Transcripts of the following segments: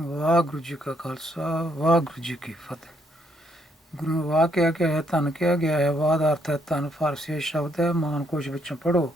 ਵਾਹਿਗੁਰੂ ਜੀ ਕਾ ਖਾਲਸਾ, ਵਾਹਿਗੁਰੂ ਜੀ ਕੀ ਫਤਿਹ। ਗੁਰੂ ਵਾਹ ਕਿਹਾ ਗਿਆ ਹੈ, ਧਨ ਕਿਹਾ ਗਿਆ ਹੈ, ਵਾਹ ਦਾ ਅਰਥ ਹੈ ਧਨ, ਫਾਰਸੀ ਸ਼ਬਦ ਹੈ, ਮਾਨ ਕੋਸ਼ ਵਿੱਚੋਂ ਪੜੋ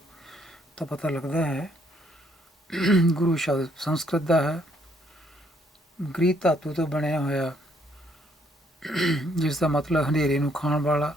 ਤਾਂ ਪਤਾ ਲੱਗਦਾ ਹੈ। ਗੁਰੂ ਸ਼ਬਦ ਸੰਸਕ੍ਰਿਤ ਦਾ ਹੈ। ਗ੍ਰੀ ਧਾਤੂ ਤੋਂ ਬਣਿਆ ਹੋਇਆ, ਜਿਸ ਦਾ ਮਤਲਬ ਹਨੇਰੇ ਨੂੰ ਖਾਣ ਵਾਲਾ।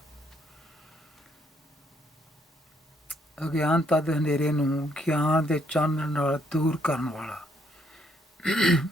ਅਗਿਆਨ ਤਦ ਹਨੇਰੇ ਨੂੰ ਗਿਆਨ ਦੇ ਚਾਨਣ ਨਾਲ ਦੂਰ ਕਰਨ ਵਾਲਾ।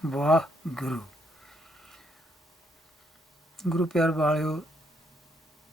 ਵਾਹ ਗੁਰੂ ਗੁਰੂ ਪਿਆਰ ਵਾਲਿਓ,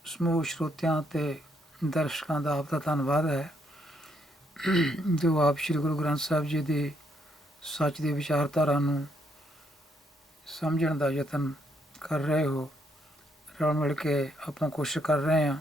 ਸਮੂਹ ਸਰੋਤਿਆਂ ਤੇ ਦਰਸ਼ਕਾਂ ਦਾ ਆਪ ਦਾ ਧੰਨਵਾਦ ਹੈ, ਜੋ ਆਪ ਸ੍ਰੀ ਗੁਰੂ ਗ੍ਰੰਥ ਸਾਹਿਬ ਜੀ ਦੇ ਸੱਚ ਦੀ ਵਿਚਾਰਧਾਰਾ ਨੂੰ ਸਮਝਣ ਦਾ ਯਤਨ ਕਰ ਰਹੇ ਹੋ, ਰਲ ਮਿਲ ਕੇ ਆਪਾਂ ਕੋਸ਼ਿਸ਼ ਕਰ ਰਹੇ ਹਾਂ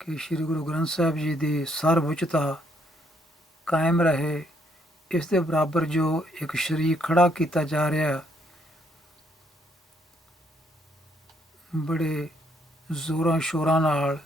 ਕਿ ਸ੍ਰੀ ਗੁਰੂ ਗ੍ਰੰਥ ਸਾਹਿਬ ਜੀ ਦੀ ਸਰਵਉੱਚਤਾ ਕਾਇਮ ਰਹੇ ਇਸ ਦੇ ਬਰਾਬਰ ਜੋ ਇੱਕ ਸ਼ਰੀਕ ਖੜਾ ਕੀਤਾ ਜਾ ਰਿਹਾ ਬੜੇ ਜ਼ੋਰਾਂ ਸ਼ੋਰਾਂ ਨਾਲ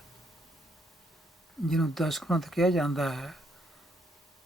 ਜਿਹਨੂੰ ਦਸਕਮਤ ਕਿਹਾ ਜਾਂਦਾ ਹੈ,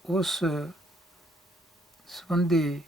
ਉਸ ਸੰਬੰਧੀ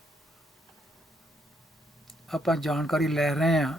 ਆਪਾਂ ਜਾਣਕਾਰੀ ਲੈ ਰਹੇ ਹਾਂ।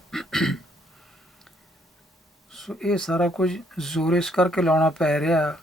ਸੋ ਇਹ ਸਾਰਾ ਕੁਝ ਜ਼ੋਰ ਇਸ ਕਰਕੇ ਲਾਉਣਾ ਪੈ ਰਿਹਾ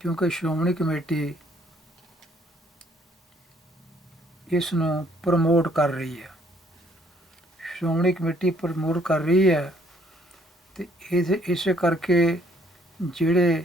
ਕਿਉਂਕਿ ਸ਼੍ਰੋਮਣੀ ਕਮੇਟੀ ਇਸ ਨੂੰ ਪ੍ਰਮੋਟ ਕਰ ਰਹੀ ਹੈ। ਸ਼੍ਰੋਮਣੀ ਕਮੇਟੀ ਪ੍ਰਮੋਟ ਕਰ ਰਹੀ ਹੈ ਤੇ ਇਸ, ਇਸੇ ਕਰਕੇ ਜਿਹੜੇ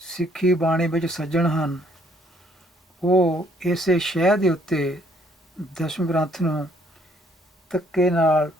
ਸਿੱਖੀ ਬਾਣੀ ਵਿੱਚ ਸੱਜਣ ਹਨ, ਉਹ ਇਸੇ ਸ਼ਹਿ ਦੇ ਉੱਤੇ ਦਸ਼ਮ ਗ੍ਰੰਥ ਨੂੰ ਤੱਕੇ ਨਾਲ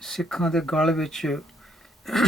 ਸਿੱਖਾਂ ਦੇ ਗਲ ਵਿੱਚ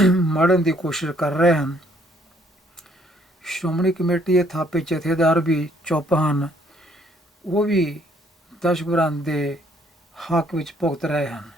ਮੜਨ ਦੀ ਕੋਸ਼ਿਸ਼ ਕਰ ਰਹੇ ਹਨ। ਸ਼੍ਰੋਮਣੀ ਕਮੇਟੀ ਦੇ ਥਾਪੇ ਜਥੇਦਾਰ ਵੀ ਚੁੱਪ ਹਨ। ਉਹ ਵੀ ਦਸ਼ ਗ੍ਰੰਥ ਦੇ ਹੱਕ ਵਿੱਚ ਭੁਗਤ ਰਹੇ ਹਨ।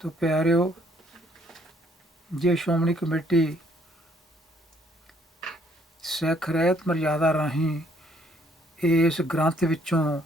ਤੋ ਪਿਆਰਿਓ, ਜੇ ਸ਼੍ਰੋਮਣੀ ਕਮੇਟੀ ਸਿੱਖ ਰਹਿਤ ਮਰਿਆਦਾ ਰਾਹੀਂ ਇਸ ਗ੍ਰੰਥ ਵਿੱਚੋਂ,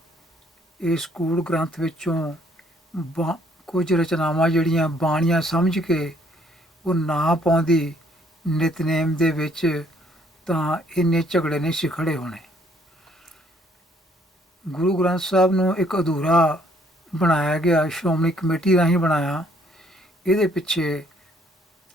ਇਸ ਕੂੜ ਗ੍ਰੰਥ ਵਿੱਚੋਂ ਬਾ- ਕੁਝ ਰਚਨਾਵਾਂ ਜਿਹੜੀਆਂ ਬਾਣੀਆਂ ਸਮਝ ਕੇ ਉਹ ਨਾ ਪਾਉਂਦੀ, ਨਿਤਨੇਮ ਦੇ ਵਿੱਚ ਤਾਂ ਇੰਨੇ ਝਗੜੇ ਨਹੀਂ ਸੀ ਖੜੇ ਹੋਣੇ। ਗੁਰੂ ਗ੍ਰੰਥ ਸਾਹਿਬ ਨੂੰ ਇੱਕ ਅਧੂਰਾ ਬਣਾਇਆ ਗਿਆ, ਸ਼੍ਰੋਮਣੀ ਕਮੇਟੀ ਰਾਹੀਂ ਬਣਾਇਆ। ਇਹਦੇ ਪਿੱਛੇ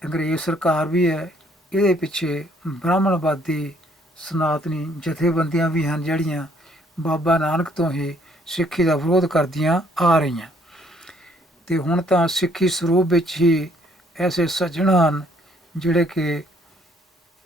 ਅੰਗਰੇਜ਼ ਸਰਕਾਰ ਵੀ ਹੈ। ਇਹਦੇ ਪਿੱਛੇ ਬ੍ਰਾਹਮਣਵਾਦੀ, ਸਨਾਤਨੀ ਜਥੇਬੰਦੀਆਂ ਵੀ ਹਨ ਜਿਹੜੀਆਂ ਬਾਬਾ ਨਾਨਕ ਤੋਂ ਹੀ ਸਿੱਖੀ ਦਾ ਵਿਰੋਧ ਕਰਦੀਆਂ ਆ ਰਹੀਆਂ। ਤੇ ਹੁਣ ਤਾਂ ਸਿੱਖੀ ਸਰੂਪ ਵਿੱਚ ਹੀ ਐਸੇ ਸੱਜਣ ਹਨ ਜਿਹੜੇ ਕਿ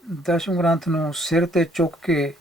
ਦਸ਼ਮ ਗ੍ਰੰਥ ਨੂੰ ਸਿਰ ਤੇ ਚੁੱਕ ਕੇ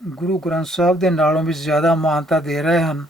ਗੁਰੂ ਗ੍ਰੰਥ ਸਾਹਿਬ ਦੇ ਨਾਲੋਂ ਵੀ ਜ਼ਿਆਦਾ ਮਾਨਤਾ ਦੇ ਰਹੇ ਹਨ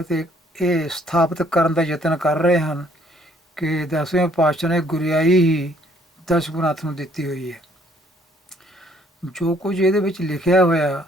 ਅਤੇ ਇਹ ਸਥਾਪਿਤ ਕਰਨ ਦਾ ਯਤਨ ਕਰ ਰਹੇ ਹਨ ਕਿ ਦਸਵੇਂ ਪਾਤਸ਼ਾਹ ਨੇ ਗੁਰਿਆਈ ਹੀ ਦਸ਼ਮ ਗ੍ਰੰਥ ਨੂੰ ਦਿੱਤੀ ਹੋਈ ਹੈ। ਜੋ ਕੁਝ ਇਹਦੇ ਵਿੱਚ ਲਿਖਿਆ ਹੋਇਆ,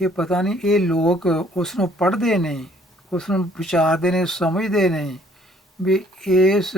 ਇਹ ਪਤਾ ਨਹੀਂ ਇਹ ਲੋਕ ਉਸ ਨੂੰ ਪੜ੍ਹਦੇ ਨਹੀਂ ਉਸ ਨੂੰ ਵਿਚਾਰਦੇ ਨੇ ਸਮਝਦੇ ਨਹੀਂ ਵੀ ਇਸ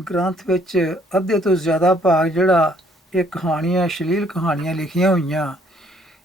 ਗ੍ਰੰਥ ਵਿੱਚ ਅੱਧੇ ਤੋਂ ਜ਼ਿਆਦਾ ਭਾਗ ਜਿਹੜਾ ਇਹ ਕਹਾਣੀਆਂ, ਸ਼ਲੀਲ ਕਹਾਣੀਆਂ ਲਿਖੀਆਂ ਹੋਈਆਂ,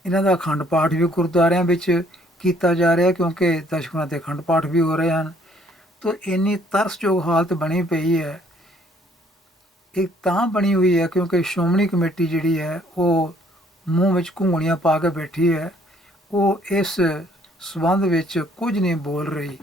ਇਹਨਾਂ ਦਾ ਅਖੰਡ ਪਾਠ ਵੀ ਗੁਰਦੁਆਰਿਆਂ ਵਿੱਚ ਕੀਤਾ ਜਾ ਰਿਹਾ ਕਿਉਂਕਿ ਦਸ਼ਕਾਂ 'ਤੇ ਅਖੰਡ ਪਾਠ ਵੀ ਹੋ ਰਹੇ ਹਨ। ਤੋ ਇੰਨੀ ਤਰਸਯੋਗ ਹਾਲਤ ਬਣੀ ਪਈ ਹੈ। ਇਹ ਤਾਂ ਬਣੀ ਹੋਈ ਹੈ ਕਿਉਂਕਿ ਸ਼੍ਰੋਮਣੀ ਕਮੇਟੀ ਜਿਹੜੀ ਹੈ, ਉਹ ਮੂੰਹ ਵਿੱਚ ਘੁੰਗਣੀਆਂ ਪਾ ਕੇ ਬੈਠੀ ਹੈ। ਉਹ ਇਸ ਸਬੰਧ ਵਿੱਚ ਕੁਝ ਨਹੀਂ ਬੋਲ ਰਹੀ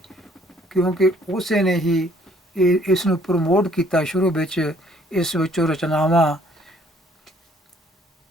ਕਿਉਂਕਿ ਉਸੇ ਨੇ ਹੀ ਇਸ ਨੂੰ ਪ੍ਰਮੋਟ ਕੀਤਾ ਸ਼ੁਰੂ ਵਿੱਚ, ਇਸ ਵਿੱਚੋਂ ਰਚਨਾਵਾਂ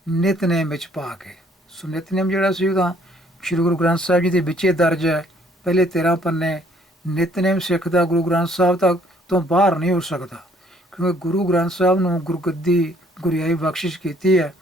ਨਿਤਨੇਮ ਵਿੱਚ ਪਾ ਕੇ। ਸੋ ਨਿਤਨੇਮ ਜਿਹੜਾ ਸੀ ਉਹਦਾ ਸ਼੍ਰੀ ਗੁਰੂ ਗ੍ਰੰਥ ਸਾਹਿਬ ਜੀ ਦੇ ਵਿੱਚੇ ਦਰਜ ਹੈ। ਪਹਿਲੇ 13 ਪੰਨੇ ਨਿਤਨੇਮ ਸਿੱਖ ਦਾ ਗੁਰੂ ਗ੍ਰੰਥ ਸਾਹਿਬ ਤੱਕ ਤੋਂ ਬਾਹਰ ਨਹੀਂ ਹੋ ਸਕਦਾ। ਕਿਉਂਕਿ ਗੁਰੂ ਗ੍ਰੰਥ ਸਾਹਿਬ ਨੂੰ ਗੁਰਗੱਦੀ, ਗੁਰਿਆਈ ਬਖਸ਼ਿਸ਼ ਕੀਤੀ ਹੈ।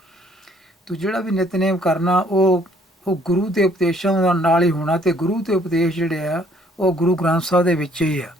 ਤੋ ਜਿਹੜਾ ਵੀ ਨਿਤਨੇਮ ਕਰਨਾ, ਉਹ ਉਹ ਗੁਰੂ ਦੇ ਉਪਦੇਸ਼ਾਂ ਨਾਲ ਹੀ ਹੋਣਾ ਤੇ ਗੁਰੂ ਦੇ ਉਪਦੇਸ਼ ਜਿਹੜੇ ਆ, ਉਹ ਗੁਰੂ ਗ੍ਰੰਥ ਸਾਹਿਬ ਦੇ ਵਿੱਚ ਹੀ ਆ।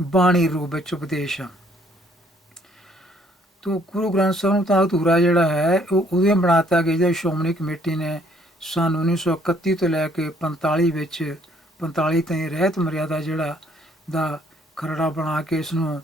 ਬਾਣੀ ਰੂਪ ਵਿੱਚ ਉਪਦੇਸ਼ ਆ। ਤੋ ਗੁਰੂ ਗ੍ਰੰਥ ਸਾਹਿਬ ਨੂੰ ਤਾਂ ਅਧੂਰਾ ਜਿਹੜਾ ਹੈ, ਉਹ ਉਦੋਂ ਬਣਾਤਾ ਗਿਆ ਜਦੋਂ ਸ਼੍ਰੋਮਣੀ ਕਮੇਟੀ ਨੇ ਸਨ 1931 ਤੋਂ ਲੈ ਕੇ 45 ਵਿੱਚ 45 ਤਾਈਂ ਰਹਿਤ ਮਰਿਆਦਾ ਜਿਹੜਾ ਦਾ ਖਰੜਾ ਬਣਾ ਕੇ ਇਸ ਨੂੰ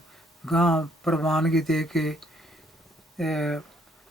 ਗਾਂ ਪ੍ਰਵਾਨਗੀ ਦੇ ਕੇ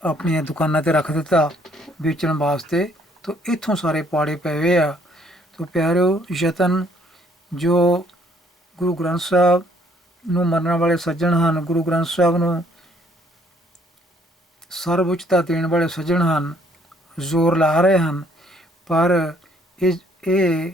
ਆਪਣੀਆਂ ਦੁਕਾਨਾਂ ਤੇ ਰੱਖ ਦਿੱਤਾ ਵੇਚਣ ਵਾਸਤੇ। ਤੋ ਇੱਥੋਂ ਸਾਰੇ ਪਾੜੇ ਪਏ ਹੋਏ ਆ। ਤੋ ਪਿਆਰਿਓ, ਯਤਨ ਜੋ ਗੁਰੂ ਗ੍ਰੰਥ ਸਾਹਿਬ ਨੂੰ ਮੰਨਣ ਵਾਲੇ ਸੱਜਣ ਹਨ, ਗੁਰੂ ਗ੍ਰੰਥ ਸਾਹਿਬ ਨੂੰ ਸਰਵਉੱਚਤਾ ਦੇਣ ਵਾਲੇ ਸੱਜਣ ਹਨ, ਜ਼ੋਰ ਲਾ ਰਹੇ ਹਨ, ਪਰ ਇਹ ਇਹ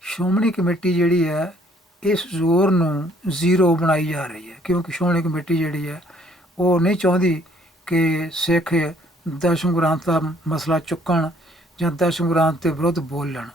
ਸ਼੍ਰੋਮਣੀ ਕਮੇਟੀ ਜਿਹੜੀ ਹੈ, ਇਸ ਜ਼ੋਰ ਨੂੰ ਜ਼ੀਰੋ ਬਣਾਈ ਜਾ ਰਹੀ ਹੈ, ਕਿਉਂਕਿ ਸ਼੍ਰੋਮਣੀ ਕਮੇਟੀ ਜਿਹੜੀ ਹੈ, ਉਹ ਨਹੀਂ ਚਾਹੁੰਦੀ ਕਿ ਸਿੱਖ ਦਸ਼ਮ ਗ੍ਰੰਥ ਦਾ ਮਸਲਾ ਚੁੱਕਣ ਜਾਂ ਦਸ਼ਮ ਗ੍ਰੰਥ ਦੇ ਵਿਰੁੱਧ ਬੋਲਣ।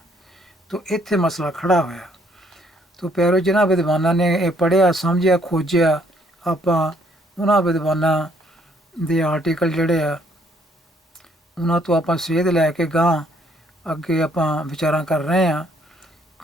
ਤੋ ਇੱਥੇ ਮਸਲਾ ਖੜਾ ਹੋਇਆ। ਤੋ ਪਿਆਰੋ, ਜਿਨ੍ਹਾਂ ਵਿਦਵਾਨਾਂ ਨੇ ਇਹ ਪੜ੍ਹਿਆ, ਸਮਝਿਆ, ਖੋਜਿਆ, ਆਪਾਂ ਉਹਨਾਂ ਵਿਦਵਾਨਾਂ ਦੇ ਆਰਟੀਕਲ ਜਿਹੜੇ ਆ, ਉਹਨਾਂ ਤੋਂ ਆਪਾਂ ਸੇਧ ਲੈ ਕੇ ਗਾਂ, ਅੱਗੇ ਆਪਾਂ ਵਿਚਾਰਾਂ ਕਰ ਰਹੇ ਆ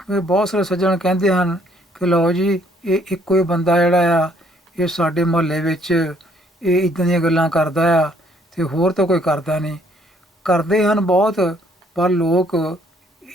ਕਿ ਬਹੁਤ ਸਾਰੇ ਸੱਜਣ ਕਹਿੰਦੇ ਹਨ ਕਿ ਲਓ ਜੀ, ਇਹ ਇੱਕੋ ਹੀ ਬੰਦਾ ਜਿਹੜਾ ਆ, ਇਹ ਸਾਡੇ ਮੁਹੱਲੇ ਵਿੱਚ ਇਹ ਇਦਾਂ ਦੀਆਂ ਗੱਲਾਂ ਕਰਦਾ ਆ, ਤੇ ਹੋਰ ਤਾਂ ਕੋਈ ਕਰਦਾ ਨਹੀਂ। ਕਰਦੇ ਹਨ ਬਹੁਤ, ਪਰ ਲੋਕ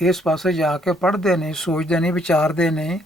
ਇਸ ਪਾਸੇ ਜਾ ਕੇ ਪੜ੍ਹਦੇ ਨੇ, ਸੋਚਦੇ ਨੇ, ਵਿਚਾਰਦੇ ਨੇ,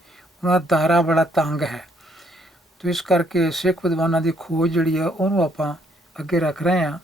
ਉਹਨਾਂ ਦਾ ਦਾਇਰਾ ਬੜਾ ਤੰਗ ਹੈ। ਤੋ ਇਸ ਕਰਕੇ ਸਿੱਖ ਵਿਦਵਾਨਾਂ ਦੀ ਖੋਜ ਜਿਹੜੀ ਆ ਉਹਨੂੰ ਆਪਾਂ ਅੱਗੇ ਰੱਖ ਰਹੇ ਹਾਂ।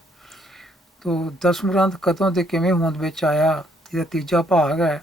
ਤੋ ਦਸਮ ਗ੍ਰੰਥ ਕਦੋਂ ਤੇ ਕਿਵੇਂ ਹੋਂਦ ਵਿੱਚ ਆਇਆ, ਇਹਦਾ ਤੀਜਾ ਭਾਗ ਹੈ।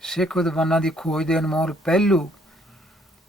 ਸਿੱਖ ਵਿਦਵਾਨਾਂ ਦੀ ਖੋਜ ਦੇ ਅਨਮੋਲ ਪਹਿਲੂ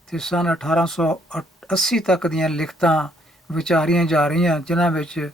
ਤੇ ਸਨ 1880 ਤੱਕ ਦੀਆਂ ਲਿਖਤਾਂ ਵਿਚਾਰੀਆਂ ਜਾ ਰਹੀਆਂ, ਜਿਨ੍ਹਾਂ ਵਿੱਚ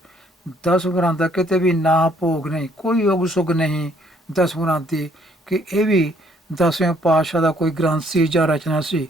ਦਸ ਗ੍ਰੰਥ ਦਾ ਕਿਤੇ ਵੀ ਨਾ ਭੋਗ ਨਹੀਂ, ਕੋਈ ਉਗ ਸੁਗ ਨਹੀਂ ਦਸ ਗ੍ਰੰਥ ਦੀ। ਕਿ ਇਹ ਵੀ ਦਸਵੇਂ ਪਾਤਸ਼ਾਹ ਦਾ ਕੋਈ ਗ੍ਰੰਥ ਸੀ ਜਾਂ ਰਚਨਾ ਸੀ,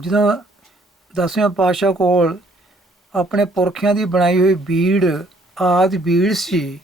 ਜਦੋਂ ਦਸਵੇਂ ਪਾਤਸ਼ਾਹ ਕੋਲ ਆਪਣੇ ਪੁਰਖਿਆਂ ਦੀ ਬਣਾਈ ਹੋਈ ਬੀੜ, ਆਦ ਬੀੜ ਸੀ,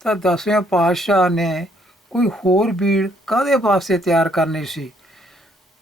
ਤਾਂ ਦਸਵੇਂ ਪਾਤਸ਼ਾਹ ਨੇ ਕੋਈ ਹੋਰ ਬੀੜ ਕਾਹਦੇ ਵਾਸਤੇ ਤਿਆਰ ਕਰਨੀ ਸੀ?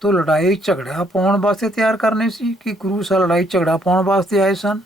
ਤੋ ਲੜਾਈ ਝਗੜਾ ਪਾਉਣ ਵਾਸਤੇ ਤਿਆਰ ਕਰਨੀ ਸੀ ਕਿ ਗੁਰੂ ਸਾਹਿਬ ਲੜਾਈ ਝਗੜਾ ਪਾਉਣ ਵਾਸਤੇ ਆਏ ਸਨ?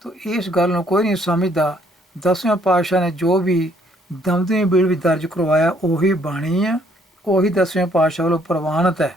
ਤੋ ਇਸ ਗੱਲ ਨੂੰ ਕੋਈ ਨਹੀਂ ਸਮਝਦਾ, ਦਸਵੇਂ ਪਾਤਸ਼ਾਹ ਨੇ ਜੋ ਵੀ ਦਮਦਮੀ ਬੀੜ ਵੀ ਦਰਜ ਕਰਵਾਇਆ, ਉਹੀ ਬਾਣੀ ਆ, ਉਹੀ ਦਸਵੇਂ ਪਾਤਸ਼ਾਹ ਵੱਲੋਂ ਪ੍ਰਵਾਨਿਤ ਹੈ।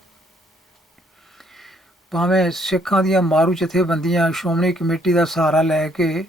ਭਾਵੇਂ ਸਿੱਖਾਂ ਦੀਆਂ ਮਾਰੂ ਜਥੇਬੰਦੀਆਂ ਸ਼੍ਰੋਮਣੀ ਕਮੇਟੀ ਦਾ ਸਹਾਰਾ ਲੈ ਕੇ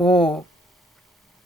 ਉਹ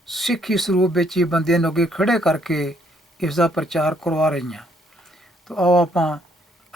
ਸਿੱਖੀ ਸਰੂਪ ਵਿੱਚ ਹੀ ਬੰਦੇ ਨੂੰ ਅੱਗੇ ਖੜੇ ਕਰਕੇ ਇਸ ਦਾ ਪ੍ਰਚਾਰ ਕਰਵਾ ਰਹੀਆਂ। ਤਾਂ ਆਓ ਆਪਾਂ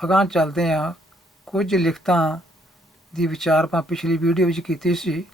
ਅਗਾਂਹ ਚੱਲਦੇ ਹਾਂ। ਕੁਝ ਲਿਖਤਾਂ ਦੀ ਵਿਚਾਰ ਆਪਾਂ ਪਿਛਲੀ ਵੀਡੀਓ ਵਿੱਚ ਕੀਤੀ ਸੀ।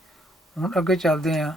ਹੁਣ ਅੱਗੇ ਚੱਲਦੇ ਹਾਂ।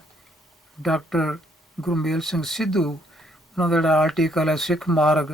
ਡਾਕਟਰ ਗੁਰਮੇਲ ਸਿੰਘ ਸਿੱਧੂ, ਉਹਨਾਂ ਦਾ ਜਿਹੜਾ ਆਰਟੀਕਲ ਹੈ ਸਿੱਖ ਮਾਰਗ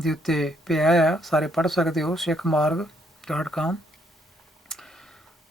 ਦੇ ਉੱਤੇ ਪਿਆ ਹੈ, ਸਾਰੇ ਪੜ੍ਹ ਸਕਦੇ ਹੋ sikhmarg.com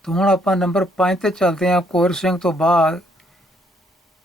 ਤੋਂ ਹੁਣ ਆਪਾਂ ਨੰਬਰ 5 ਤੇ ਚੱਲਦੇ ਹਾਂ, ਕੋਰ ਸਿੰਘ ਤੋਂ ਬਾਅਦ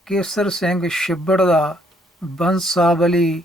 ਕੇਸਰ ਸਿੰਘ ਛਿੱਬੜ ਦਾ ਬੰਸਾਵਲੀ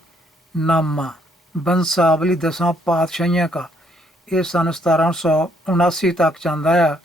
ਨਾਮਾ, ਬੰਸਾਵਲੀ ਦਸਾਂ ਪਾਤਸ਼ਾਹੀਆਂ ਕਾ। ਇਹ ਸਨ 1779 ਤੱਕ ਜਾਂਦਾ ਆ।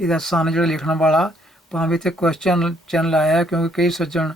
ਇਹਦਾ ਸਨ ਜਿਹੜਾ ਲਿਖਣ ਵਾਲਾ, ਭਾਵੇਂ ਤੇ ਕੁਐਸਚਨ ਚੈਨਲ ਆਇਆ, ਕਿਉਂਕਿ ਕਈ ਸੱਜਣ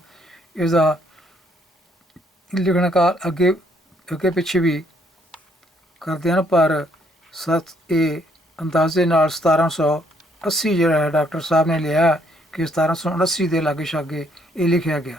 ਇਹਦਾ ਲਿਖਣ ਕਾਲ ਅੱਗੇ ਅੱਗੇ ਪਿੱਛੇ ਵੀ ਕਰਦੇ ਹਨ, ਪਰ ਸਤ ਇਹ ਅੰਦਾਜ਼ੇ ਨਾਲ 1780 ਜਿਹੜਾ ਹੈ, ਡਾਕਟਰ ਸਾਹਿਬ ਨੇ ਲਿਆ ਕਿ 1779 ਦੇ ਲਾਗੇ ਛਾਗੇ ਇਹ ਲਿਖਿਆ ਗਿਆ।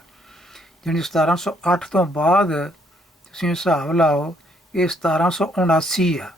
ਜਾਣੀ 1708 ਤੋਂ ਬਾਅਦ ਤੁਸੀਂ ਹਿਸਾਬ ਲਾਓ, ਇਹ 1779 ਆ।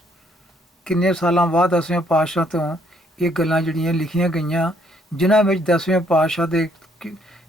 ਕਿੰਨੇ ਸਾਲਾਂ ਬਾਅਦ ਦਸਵੇਂ ਪਾਤਸ਼ਾਹ ਤੋਂ ਇਹ ਗੱਲਾਂ ਜਿਹੜੀਆਂ ਲਿਖੀਆਂ ਗਈਆਂ, ਜਿਨ੍ਹਾਂ ਵਿੱਚ ਦਸਵੇਂ ਪਾਤਸ਼ਾਹ ਦੇ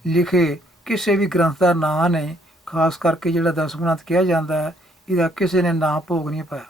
ਲਿਖੇ ਕਿਸੇ ਵੀ ਗ੍ਰੰਥ ਦਾ ਨਾਂ ਨਹੀਂ, ਖਾਸ ਕਰਕੇ ਜਿਹੜਾ ਦਸਮ ਗ੍ਰੰਥ ਕਿਹਾ ਜਾਂਦਾ ਹੈ, ਇਹਦਾ ਕਿਸੇ ਨੇ ਨਾਂ ਭੋਗ ਨਹੀਂ ਪਾਇਆ।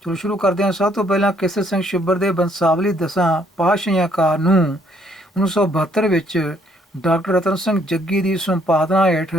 ਚਲੋ ਸ਼ੁਰੂ ਕਰਦੇ ਹਾਂ। ਸਭ ਤੋਂ ਪਹਿਲਾਂ ਕਿਸਰ ਸਿੰਘ ਸ਼ਿੱਬਰ ਦੇ ਬੰਸਾਵਲੀ ਦਸਾਂ ਪਾਤਸ਼ਾਹੀਆਂ ਕਾਰ ਨੂੰ 1972 ਵਿੱਚ ਡਾਕਟਰ ਰਤਨ ਸਿੰਘ ਜੱਗੀ ਦੀ ਸੰਪਾਦਨਾ ਹੇਠ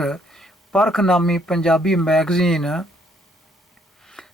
ਪਰਖ ਨਾਮੀ ਪੰਜਾਬੀ ਮੈਗਜ਼ੀਨ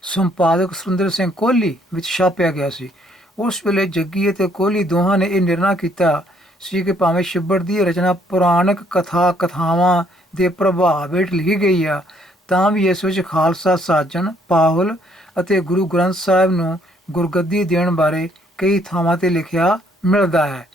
ਸੰਪਾਦਕ ਸੁਰਿੰਦਰ ਸਿੰਘ ਕੋਹਲੀ ਵਿੱਚ ਛਾਪਿਆ ਗਿਆ ਸੀ। ਉਸ ਵੇਲੇ ਜੱਗੀ ਅਤੇ ਕੋਹਲੀ ਦੋਹਾਂ ਨੇ ਇਹ ਨਿਰਣਾ ਕੀਤਾ ਸੀ ਕਿ ਭਾਵੇਂ ਛਿੱਬੜ ਦੀ ਰਚਨਾ ਪੁਰਾਣਕ ਕਥਾ ਕਥਾਵਾਂ ਦੇ ਪ੍ਰਭਾਵ ਹੇਠ ਲਿਖੀ ਗਈ ਆ, ਤਾਂ ਵੀ ਇਸ ਵਿੱਚ ਖਾਲਸਾ ਸਾਜਣ, ਪਾਵਲ ਅਤੇ ਗੁਰੂ ਗ੍ਰੰਥ ਸਾਹਿਬ ਨੂੰ ਗੁਰਗੱਦੀ ਦੇਣ ਬਾਰੇ ਕਈ ਥਾਵਾਂ ਤੇ ਲਿਖਿਆ ਮਿਲਦਾ ਹੈ।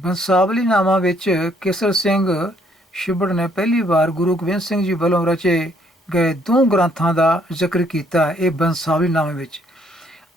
ਬੰਸਾਵਲੀ ਨਾਮਾ ਵਿੱਚ ਕਿਸਰ ਸਿੰਘ ਛਿੱਬੜ ਨੇ ਪਹਿਲੀ ਵਾਰ ਗੁਰੂ ਗੋਬਿੰਦ ਸਿੰਘ ਜੀ ਵੱਲੋਂ ਰਚੇ ਗਏ ਦੋ ਗ੍ਰੰਥਾਂ ਦਾ ਜ਼ਿਕਰ ਕੀਤਾ, ਇਹ ਬੰਸਾਵਲੀ ਨਾਮੇ ਵਿੱਚ।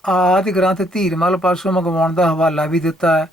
ਆਦਿ ਗ੍ਰੰਥ ਧੀਰਮਲ ਪਾਸੋਂ ਮੰਗਵਾਉਣ ਦਾ ਹਵਾਲਾ ਵੀ ਦਿੱਤਾ ਹੈ।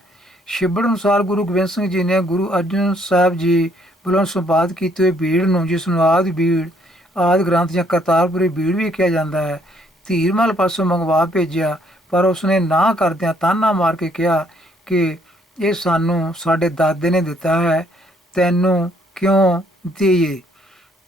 ਛਿੱਬੜ ਅਨੁਸਾਰ ਗੁਰੂ ਗੋਬਿੰਦ ਸਿੰਘ ਜੀ ਨੇ ਗੁਰੂ ਅਰਜਨ ਸਾਹਿਬ ਜੀ ਵੱਲੋਂ ਸੰਪਾਦਿਤ ਕੀਤੇ ਹੋਏ ਬੀੜ ਨੂੰ, ਜਿਸ ਨੂੰ ਆਦਿ ਬੀੜ ਆਦਿ ਗ੍ਰੰਥ ਜਾਂ ਕਰਤਾਰਪੁਰੀ ਬੀੜ ਵੀ ਕਿਹਾ ਜਾਂਦਾ ਹੈ ਧੀਰਮਲ ਪਾਸੋਂ ਮੰਗਵਾ ਭੇਜਿਆ, ਪਰ ਉਸਨੇ ਨਾ ਕਰਦਿਆਂ ਤਾਨਾ ਮਾਰ ਕੇ ਕਿਹਾ ਕਿ ਇਹ ਸਾਨੂੰ ਸਾਡੇ ਦਾਦੇ ਨੇ ਦਿੱਤਾ ਹੈ, ਤੈਨੂੰ ਕਿਉਂ ਦੇਈਏ?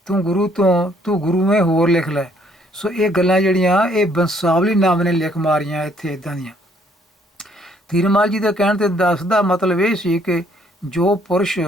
ਤੂੰ ਗੁਰੂ ਤੋਂ, ਤੂੰ ਗੁਰੂ ਗੁਰੂਵੇਂ ਹੋਰ ਲਿਖ ਲੈ। ਸੋ ਇਹ ਗੱਲਾਂ ਜਿਹੜੀਆਂ, ਇਹ ਬੰਸਾਵਲੀ ਨਾਮ ਨੇ ਲਿਖ ਮਾਰੀਆਂ ਇੱਥੇ ਇਦਾਂ ਦੀਆਂ। ਧੀਰਮਾਲ ਜੀ ਦੇ ਕਹਿਣ ਤੇ ਦੱਸ ਦਾ ਮਤਲਬ ਇਹ ਸੀ ਕਿ ਜੋ ਪੁਰਸ਼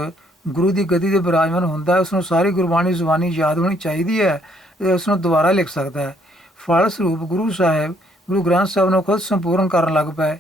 ਗੁਰੂ ਦੀ ਗਦੀ ਦੇ ਬਿਰਾਜਮਾਨ ਹੁੰਦਾ ਹੈ ਉਸ ਨੂੰ ਸਾਰੀ ਗੁਰਬਾਣੀ ਜ਼ੁਬਾਨੀ ਯਾਦ ਹੋਣੀ ਚਾਹੀਦੀ ਹੈ ਤੇ ਉਸ ਨੂੰ ਦੁਬਾਰਾ ਲਿਖ ਸਕਦਾ ਹੈ। ਫਲ ਸਰੂਪ ਗੁਰੂ ਸਾਹਿਬ, ਗੁਰੂ ਗ੍ਰੰਥ ਸਾਹਿਬ ਨੂੰ ਖੁਦ ਸੰਪੂਰਨ ਕਰਨ ਲੱਗ ਪਏ।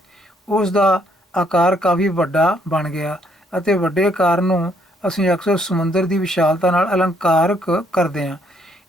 ਉਸ ਦਾ ਆਕਾਰ ਕਾਫੀ ਵੱਡਾ ਬਣ ਗਿਆ ਅਤੇ ਵੱਡੇ ਆਕਾਰ ਨੂੰ ਅਸੀਂ ਅਕਸਰ ਸਮੁੰਦਰ ਦੀ ਵਿਸ਼ਾਲਤਾ ਨਾਲ ਅਲੰਕਾਰ ਕਰਦੇ ਹਾਂ।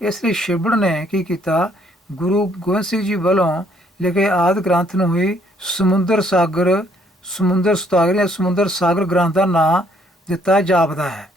ਇਸ ਲਈ ਸ਼ਿਬੜ ਨੇ ਕੀ ਕੀਤਾ? ਗੁਰੂ ਗੋਬਿੰਦ ਸਿੰਘ ਜੀ ਵੱਲੋਂ ਲਿਖੇ ਆਦ ਗ੍ਰੰਥ ਨੂੰ ਹੀ ਸਮੁੰਦਰ ਸਾਗਰ, ਸਮੁੰਦਰ ਸਤਾਗਰ ਜਾਂ ਸਮੁੰਦਰ ਸਾਗਰ ਗ੍ਰੰਥ ਦਾ ਨਾਂ ਦਿੱਤਾ ਜਾਪਦਾ ਹੈ।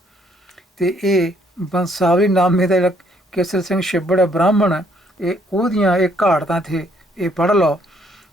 ਤੇ ਇਹ ਬੰਸਾਵਲੀ ਨਾਮੇ ਦਾ ਜਿਹੜਾ ਕੇਸਰ ਸਿੰਘ ਛਿੱਬੜ ਬ੍ਰਾਹਮਣ, ਇਹ ਉਹਦੀਆਂ ਇਹ ਘਾੜਤਾਂ ਤੇ ਇਹ ਪੜ੍ਹ ਲਓ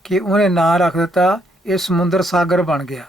ਕਿ ਉਹਨੇ ਨਾਂ ਰੱਖ ਦਿੱਤਾ, ਇਹ ਸਮੁੰਦਰ ਸਾਗਰ ਬਣ ਗਿਆ।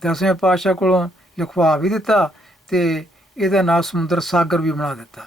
ਦਸਵੇਂ ਪਾਤਸ਼ਾਹ ਕੋਲੋਂ ਲਿਖਵਾ ਵੀ ਦਿੱਤਾ ਤੇ ਇਹਦਾ ਨਾਮ ਸਮੁੰਦਰ ਸਾਗਰ ਵੀ ਬਣਾ ਦਿੱਤਾ।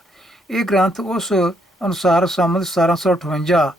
ਇਹ ਗ੍ਰੰਥ ਉਸ ਅਨੁਸਾਰ ਸੰਮਤ 1758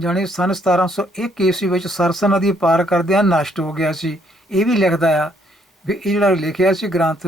ਜਾਣੀ ਸਨ 1701 ਈਸਵੀ ਵਿੱਚ ਸਰਸਾ ਨਦੀ ਪਾਰ ਕਰਦਿਆਂ ਨਸ਼ਟ ਹੋ ਗਿਆ ਸੀ। ਇਹ ਵੀ ਲਿਖਦਾ ਆ ਵੀ ਇਹ ਜਿਹੜਾ ਲਿਖਿਆ ਸੀ ਗ੍ਰੰਥ,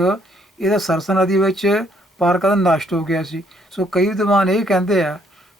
ਇਹਦਾ ਸਰਸਾ ਨਦੀ ਵਿੱਚ ਪਾਰ ਕਰਦਿਆਂ ਨਸ਼ਟ ਹੋ ਗਿਆ ਸੀ। ਸੋ ਕਈ ਵਿਦਵਾਨ ਇਹ ਕਹਿੰਦੇ ਆ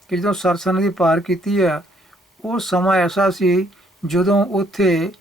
ਕਿ ਜਦੋਂ ਸਰਸਾ ਨਦੀ ਪਾਰ ਕੀਤੀ ਆ, ਉਹ ਸਮਾਂ ਐਸਾ ਸੀ ਜਦੋਂ ਉੱਥੇ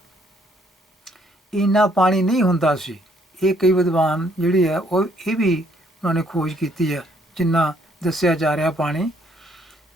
ਇੰਨਾ ਪਾਣੀ ਨਹੀਂ ਹੁੰਦਾ ਸੀ। ਇਹ ਕਈ ਵਿਦਵਾਨ ਜਿਹੜੇ ਆ, ਉਹ ਇਹ ਵੀ ਉਹਨਾਂ ਨੇ ਖੋਜ ਕੀਤੀ ਆ, ਜਿੰਨਾ ਦੱਸਿਆ ਜਾ ਰਿਹਾ ਪਾਣੀ।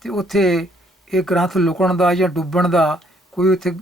ਤੇ ਉੱਥੇ ਇਹ ਗ੍ਰੰਥ ਲੁਕਣ ਦਾ ਜਾਂ ਡੁੱਬਣ ਦਾ ਕੋਈ ਉੱਥੇ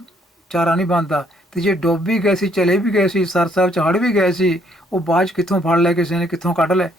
ਚਾਰਾ ਨਹੀਂ ਬਣਦਾ। ਤੇ ਜੇ ਡੁੱਬ ਵੀ ਗਏ ਸੀ, ਚਲੇ ਵੀ ਗਏ ਸੀ, ਸਰ ਸਾਹਿਬ ਚੜ ਵੀ ਗਏ ਸੀ, ਉਹ ਬਾਅਦ 'ਚ ਕਿੱਥੋਂ ਫੜ ਲੈ ਕਿਸੇ ਨੇ, ਕਿੱਥੋਂ ਕੱਢ ਲੈ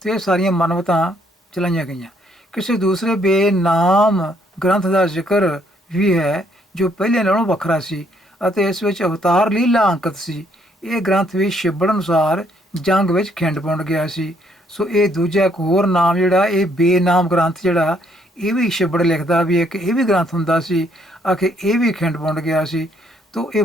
ਤੇ ਇਹ ਸਾਰੀਆਂ ਮਨਵਤਾਂ ਚਲਾਈਆਂ ਗਈਆਂ। ਕਿਸੇ ਦੂਸਰੇ ਬੇਨਾਮ ਗ੍ਰੰਥ ਦਾ ਜ਼ਿਕਰ ਵੀ ਹੈ, ਜੋ ਪਹਿਲੇ ਨਾਲੋਂ ਵੱਖਰਾ ਸੀ ਅਤੇ ਇਸ ਵਿੱਚ ਅਵਤਾਰ ਲੀਲਾ ਅੰਕਿਤ ਸੀ। ਇਹ ਗ੍ਰੰਥ ਵੀ ਸ਼ਿਬੜ ਅਨੁਸਾਰ ਜੰਗ ਵਿੱਚ ਖਿੰਡ ਪੁੰਡ ਗਿਆ ਸੀ। ਸੋ ਇਹ ਦੂਜਾ ਇੱਕ ਹੋਰ ਨਾਮ ਜਿਹੜਾ, ਇਹ ਬੇਨਾਮ ਗ੍ਰੰਥ ਜਿਹੜਾ ਇਹ ਵੀ ਸ਼ਿਬੜ ਲਿਖਦਾ ਵੀ ਇੱਕ ਇਹ ਵੀ ਗ੍ਰੰਥ ਹੁੰਦਾ ਸੀ, ਆਖੇ ਇਹ ਵੀ ਖਿੰਡ ਪੁੰਡ ਗਿਆ ਸੀ। ਤੋ ਇਹ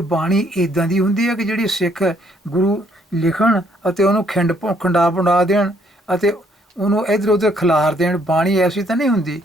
ਬਾਣੀ ਇਦਾਂ ਦੀ ਹੁੰਦੀ ਹੈ ਕਿ ਜਿਹੜੀ ਸਿੱਖ ਗੁਰੂ ਲਿਖਣ ਅਤੇ ਉਹਨੂੰ ਖਿੰਡ ਪੁ- ਖੰਡਾ ਪੁੰਡਾ ਦੇਣ ਅਤੇ ਉਹਨੂੰ ਇਧਰ ਉਧਰ ਖਿਲਾਰ ਦੇਣ, ਬਾਣੀ ਐਸੀ ਤਾਂ ਨਹੀਂ ਹੁੰਦੀ।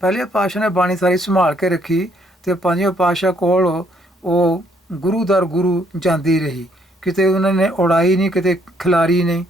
ਪਹਿਲੇ ਪਾਸ਼ਾ ਨੇ ਬਾਣੀ ਸਾਰੀ ਸੰਭਾਲ ਕੇ ਰੱਖੀ ਤੇ ਪੰਜਵੇਂ ਪਾਸ਼ਾ ਕੋਲ ਉਹ ਗੁਰੂ ਦਰ ਗੁਰੂ ਜਾਂਦੀ ਰਹੀ। ਕਿਤੇ ਉਹਨਾਂ ਨੇ ਉਡਾਈ ਨਹੀਂ, ਕਿਤੇ ਖਿਲਾਰੀ ਨਹੀਂ।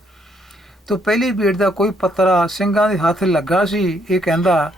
ਤੋ ਪਹਿਲੀ ਬੀੜ ਦਾ ਕੋਈ ਪੱਤਰਾ ਸਿੰਘਾਂ ਦੇ ਹੱਥ ਲੱਗਾ ਸੀ, ਇਹ ਕਹਿੰਦਾ,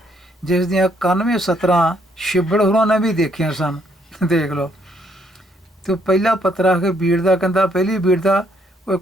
ਜਿਸ ਦੀਆਂ 91 17 ਛਿੱਬੜ ਹੋਰਾਂ ਨੇ ਵੀ ਦੇਖੀਆਂ ਸਨ। ਦੇਖ ਲਓ। ਤੇ ਪਹਿਲਾ ਪੱਤਰਾ ਕਿ ਬੀੜ ਦਾ, ਕਹਿੰਦਾ, ਪਹਿਲੀ ਬੀੜ ਦਾ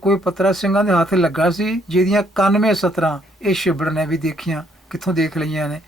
ਕੋਈ ਪੱਤਰਾ ਸਿੰਘਾਂ ਦੇ ਹੱਥ ਲੱਗਾ ਸੀ, ਜਿਹਦੀਆਂ 91 17 ਇਹ ਛਿੱਬੜ ਨੇ ਵੀ ਦੇਖੀਆਂ, ਕਿੱਥੋਂ ਦੇਖ ਲਈਆਂ ਨੇ?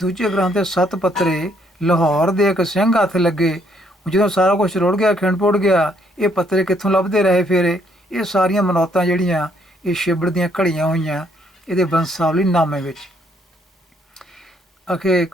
ਦੂਜੇ ਗ੍ਰੰਥ ਦੇ ਸੱਤ ਪੱਤਰੇ ਲਾਹੌਰ ਦੇ ਇੱਕ ਸਿੰਘ ਹੱਥ ਲੱਗੇ। ਜਦੋਂ ਸਾਰਾ ਕੁਝ ਰੁੜ ਗਿਆ ਖਿੰਡ ਪੁੜ ਗਿਆ, ਇਹ ਪੱਤਰੇ ਕਿੱਥੋਂ ਲੱਭਦੇ ਰਹੇ ਫਿਰ? ਇਹ ਸਾਰੀਆਂ ਮਨੌਤਾਂ ਜਿਹੜੀਆਂ ਇਹ ਸ਼ਿਬੜ ਦੀਆਂ ਘੜੀਆਂ ਹੋਈਆਂ ਇਹਦੇ ਬੰਸਾਵਲੀ ਨਾਮੇ ਵਿੱਚ। ਅਖੇ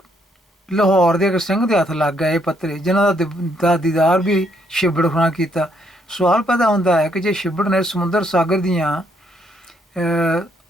ਲਾਹੌਰ ਦੇ ਇੱਕ ਸਿੰਘ ਦੇ ਹੱਥ ਲੱਗ ਗਏ ਇਹ ਪੱਤਰੇ, ਜਿਨ੍ਹਾਂ ਦਾ ਦਿ- ਦਾ ਦੀਦਾਰ ਵੀ ਛਿੱਬੜ ਹੋਣਾ ਕੀਤਾ। ਸਵਾਲ ਪੈਦਾ ਹੁੰਦਾ ਹੈ ਕਿ ਜੇ ਛਿੱਬੜ ਨੇ ਸਮੁੰਦਰ ਸਾਗਰ ਦੀਆਂ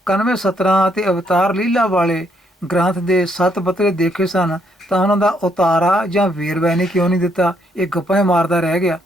91 17 ਅਤੇ ਅਵਤਾਰ ਲੀਲਾ ਵਾਲੇ ਗ੍ਰੰਥ ਦੇ ਸੱਤ ਪੱਤਰੇ ਦੇਖੇ ਸਨ, ਤਾਂ ਉਹਨਾਂ ਦਾ ਉਤਾਰਾ ਜਾਂ ਵੇਰਵਾ ਨੇ ਕਿਉਂ ਨਹੀਂ ਦਿੱਤਾ? ਇਹ ਗੱਪਾਂ ਮਾਰਦਾ ਰਹਿ ਗਿਆ।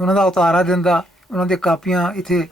ਉਹਨਾਂ ਦਾ ਉਤਾਰਾ ਦਿੰਦਾ, ਉਹਨਾਂ ਦੇ ਕਾਪੀਆਂ ਇੱਥੇ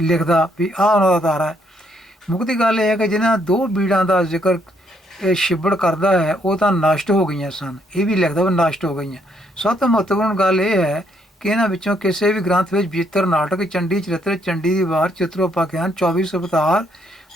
ਲਿਖਦਾ ਵੀ ਆਹ ਉਹਨਾਂ ਦਾ ਤਾਰਾ ਹੈ। ਮੁਕਤੀ ਗੱਲ ਇਹ ਹੈ ਕਿ ਜਿਨ੍ਹਾਂ ਦੋ ਬੀੜਾਂ ਦਾ ਜ਼ਿਕਰ, ਇਹ ਛਿੱਬੜ ਕਰਦਾ ਹੈ, ਉਹ ਤਾਂ ਨਸ਼ਟ ਹੋ ਗਈਆਂ ਸਨ। ਇਹ ਵੀ ਲਿਖਦਾ ਉਹ ਨਸ਼ਟ ਹੋ ਗਈਆਂ। ਸਭ ਤੋਂ ਮਹੱਤਵਪੂਰਨ ਗੱਲ ਇਹ ਹੈ ਕਿ ਇਹਨਾਂ ਵਿੱਚੋਂ ਕਿਸੇ ਵੀ ਗ੍ਰੰਥ ਵਿੱਚ ਵਿਚਿੱਤਰ ਨਾਟਕ, ਚੰਡੀ ਚਰਿੱਤਰ, ਚੰਡੀ ਦੀ ਵਾਰ ਚਿਤਰੋਪਾਖਿਆਨ 24 ਅਵਤਾਰ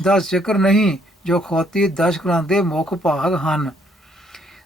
ਦਾ ਜ਼ਿਕਰ ਨਹੀਂ, ਜੋ ਖੋਤੀ 10 ਗ੍ਰੰਥ ਦੇ ਮੁੱਖ ਭਾਗ ਹਨ।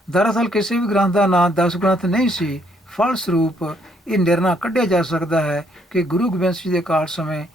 ਦਰਅਸਲ ਕਿਸੇ ਵੀ ਗ੍ਰੰਥ ਦਾ ਨਾਮ 10 ਗ੍ਰੰਥ ਨਹੀਂ ਸੀ। ਫਲਸਰੂਪ ਇਹ ਨਿਰਣਾ ਕੱਢਿਆ ਜਾ ਸਕਦਾ ਹੈ ਕਿ ਗੁਰੂ ਗੋਬਿੰਦ ਸਿੰਘ ਦੇ ਕਾਲ ਸਮੇਂ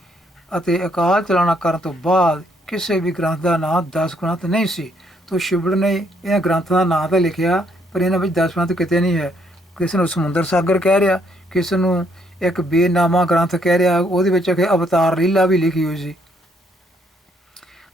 ਅਤੇ ਅਕਾਲ ਚਲਾਣਾ ਕਰਨ ਤੋਂ ਬਾਅਦ ਕਿਸੇ ਵੀ ਗ੍ਰੰਥ ਦਾ ਨਾਮ 10 ਗ੍ਰੰਥ ਨਹੀਂ ਸੀ। ਤੋ ਸ਼ਿਵੜ ਨੇ ਇਹਨਾਂ ਗ੍ਰੰਥਾਂ ਦਾ ਨਾਮ ਤਾਂ ਲਿਖਿਆ, ਪਰ ਇਹਨਾਂ ਵਿੱਚ 10 ਗ੍ਰੰਥ ਕਿਤੇ ਨਹੀਂ ਹੈ। ਕਿਸੇ ਨੂੰ ਸਮੁੰਦਰ ਸਾਗਰ ਕਹਿ ਰਿਹਾ, ਕਿਸੇ ਨੂੰ ਇੱਕ ਬੇਨਾਮਾ ਗ੍ਰੰਥ ਕਹਿ ਰਿਹਾ, ਉਹਦੇ ਵਿੱਚ ਕਿ ਅਵਤਾਰ ਲੀਲਾ ਵੀ ਲਿਖੀ ਹੋਈ ਸੀ।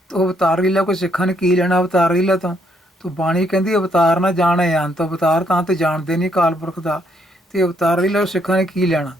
ਤੋ ਅਵਤਾਰ ਲੀਲਾ ਕੋਈ ਸਿੱਖਾਂ ਨੇ ਕੀ ਲੈਣਾ ਅਵਤਾਰ ਲੀਲਾ ਤੋਂ? ਤੋ ਬਾਣੀ ਕਹਿੰਦੀ ਅਵਤਾਰ ਨਾ ਜਾਣੇ, ਅੰਤ ਅਵਤਾਰ ਤਾਂ ਤੇ ਜਾਣਦੇ ਨਹੀਂ ਕਾਲਪੁਰਖ ਦਾ। ਤੇ ਅਵਤਾਰ ਲੀਲਾ ਸਿੱਖਾਂ ਨੇ ਕੀ ਲੈਣਾ?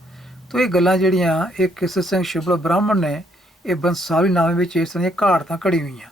ਤੋ ਇਹ ਗੱਲਾਂ ਜਿਹੜੀਆਂ ਇਹ ਕਿਸ ਸਿੰਘ ਸ਼ਿਵਲ ਬ੍ਰਾਹਮਣ ਨੇ, ਇਹ ਬੰਸਾਵੀ ਨਾਮੇ ਵਿੱਚ ਇਸ ਤਰ੍ਹਾਂ ਦੀਆਂ ਘਾੜਤਾਂ ਘੜੀ ਹੋਈਆਂ।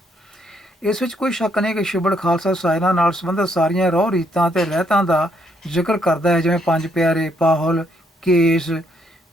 ਇਸ ਵਿੱਚ ਕੋਈ ਸ਼ੱਕ ਨਹੀਂ ਕਿ ਸ਼ਿਵੜ ਖਾਲਸਾ ਸਾਇਨਾ ਨਾਲ ਸੰਬੰਧਿਤ ਸਾਰੀਆਂ ਰੋਹ ਰੀਤਾਂ ਤੇ ਰਹਿਤਾਂ ਦਾ ਜ਼ਿਕਰ ਕਰਦਾ ਹੈ, ਜਿਵੇਂ ਪੰਜ ਪਿਆਰੇ ਪਾਹੁਲ, ਕੇਸ,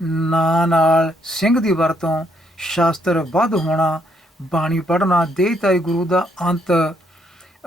ਨਾਂ ਨਾਲ ਸਿੰਘ ਦੀ ਵਰਤੋਂ, ਸ਼ਾਸਤਰ ਵੱਧ ਹੋਣਾ, ਬਾਣੀ ਪੜ੍ਹਨਾ ਦੇਹਤਾਈ ਗੁਰੂ ਦਾ ਅੰਤ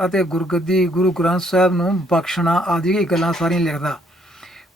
ਅਤੇ ਗੁਰਗੱਦੀ, ਗੁਰੂ ਗ੍ਰੰਥ ਸਾਹਿਬ ਨੂੰ ਬਖਸ਼ਣਾ ਆਦਿ ਇਹ ਗੱਲਾਂ ਸਾਰੀਆਂ ਲਿਖਦਾ।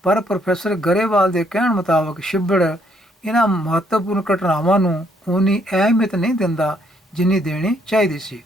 ਪਰ ਪ੍ਰੋਫੈਸਰ ਗਰੇਵਾਲ ਦੇ ਕਹਿਣ ਮੁਤਾਬਕ ਛਿੱਬੜ ਇਹਨਾਂ ਮਹੱਤਵਪੂਰਨ ਘਟਨਾਵਾਂ ਨੂੰ ਉਨੀ ਅਹਿਮੀਅਤ ਨਹੀਂ ਦਿੰਦਾ ਜਿੰਨੀ ਦੇਣੀ ਚਾਹੀਦੀ ਸੀ।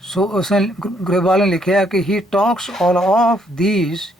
ਸੋ ਉਸਨੇ ਗਰੇਵਾਲ ਨੇ ਲਿਖਿਆ ਕਿ he talks all of these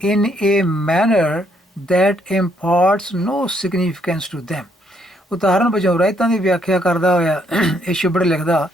in a manner that imparts no significance to them ਉਦਾਹਰਨ ਵਜੋਂ ਰਹਿਤਾਂ ਦੀ ਵਿਆਖਿਆ ਕਰਦਾ ਹੋਇਆ ਇਹ ਸ਼ਿਬੜ ਲਿਖਦਾ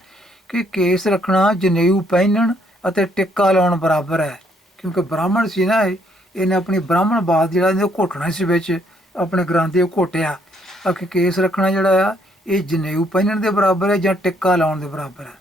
ਕਿ ਕੇਸ ਰੱਖਣਾ ਜਨੇਊ ਪਹਿਨਣ ਅਤੇ ਟਿੱਕਾ ਲਾਉਣ ਬਰਾਬਰ ਹੈ। ਕਿਉਂਕਿ ਬ੍ਰਾਹਮਣ ਸੀ ਨਾ ਇਹ, ਇਹਨੇ ਆਪਣੀ ਬ੍ਰਾਹਮਣ ਬਾਤ ਜਿਹੜਾ ਇਹਨੇ ਘੋਟਣਾ ਸੀ ਵਿੱਚ, ਆਪਣੇ ਗ੍ਰੰਥ ਉਹ ਘੋਟਿਆ। ਆਖੇ ਕੇਸ ਰੱਖਣਾ ਜਿਹੜਾ ਆ, ਇਹ ਜਨੇਊ ਪਹਿਨਣ ਦੇ ਬਰਾਬਰ ਹੈ ਜਾਂ ਟਿੱਕਾ ਲਾਉਣ ਦੇ ਬਰਾਬਰ ਹੈ?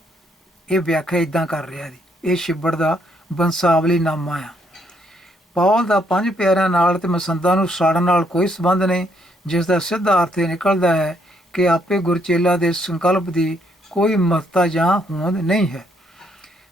ਇਹ ਵਿਆਖਿਆ ਇਦਾਂ ਕਰ ਰਿਹਾ ਜੀ। ਇਹ ਛਿੱਬੜ ਦਾ ਬੰਸਾਵਲੀ ਨਾਮਾ ਆ। ਪੌਲ ਦਾ ਪੰਜ ਪਿਆਰਿਆਂ ਨਾਲ ਤੇ ਮਸੰਦਾਂ ਨੂੰ ਸਾੜਨ ਨਾਲ ਕੋਈ ਸੰਬੰਧ ਨਹੀਂ, ਜਿਸ ਦਾ ਸਿੱਧਾ ਅਰਥ ਇਹ ਨਿਕਲਦਾ ਹੈ ਕਿ ਆਪੇ ਗੁਰਚੇਲਾ ਦੇ ਸੰਕਲਪ ਦੀ ਕੋਈ ਮਹੱਤਤਾ ਜਾਂ ਹੋਂਦ ਨਹੀਂ ਹੈ।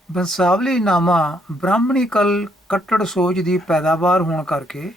ਬੰਸਾਵਲੀ ਨਾਮਾ ਬ੍ਰਾਹਮਣੀ ਕਲ ਕੱਟੜ ਸੋਚ ਦੀ ਪੈਦਾਵਾਰ ਹੋਣ ਕਰਕੇ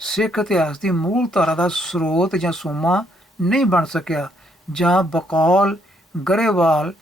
ਸਿੱਖ ਇਤਿਹਾਸ ਦੀ ਮੂਲ ਧਾਰਾ ਦਾ ਸਰੋਤ ਜਾਂ ਸੋਮਾ ਨਹੀਂ ਬਣ ਸਕਿਆ, ਜਾਂ ਬਕੌਲ, ਗਰੇਵਾਲ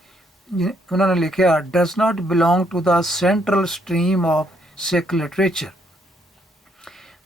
ਉਹਨਾਂ ਨੇ ਲਿਖਿਆ does not belong to the central stream of Sikh literature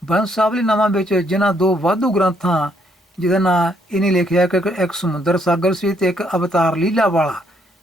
Bansavali ਨਾਮਾਂ ਵਿੱਚ ਜਿਨ੍ਹਾਂ ਦੋ ਵਾਧੂ ਗ੍ਰੰਥਾਂ, ਜਿਹਦਾ ਨਾਂ ਇਹਨੇ ਲਿਖਿਆ ਕਿ ਇੱਕ ਸਮੁੰਦਰ ਸਾਗਰ ਸੀ ਤੇ ਇੱਕ ਅਵਤਾਰ ਲੀਲਾ ਵਾਲਾ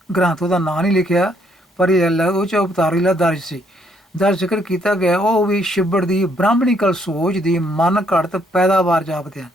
ਗ੍ਰੰਥ, ਉਹਦਾ ਨਾਂ ਨਹੀਂ ਲਿਖਿਆ। ਪਰ ਇਹ ਅੱਲਾ ਉਹ ਚ ਅਵਤਾਰ ਦਰਜ ਸੀ। ਦਾ ਜ਼ਿਕਰ ਕੀਤਾ ਗਿਆ, ਉਹ ਵੀ ਸ਼ਿਬੜ ਦੀ ਬ੍ਰਾਹਮਣੀਕਲ ਸੋਚ ਦੀ ਮਨ ਘੜਤ ਪੈਦਾਵਾਰ ਜਾਪਦੇ ਹਨ।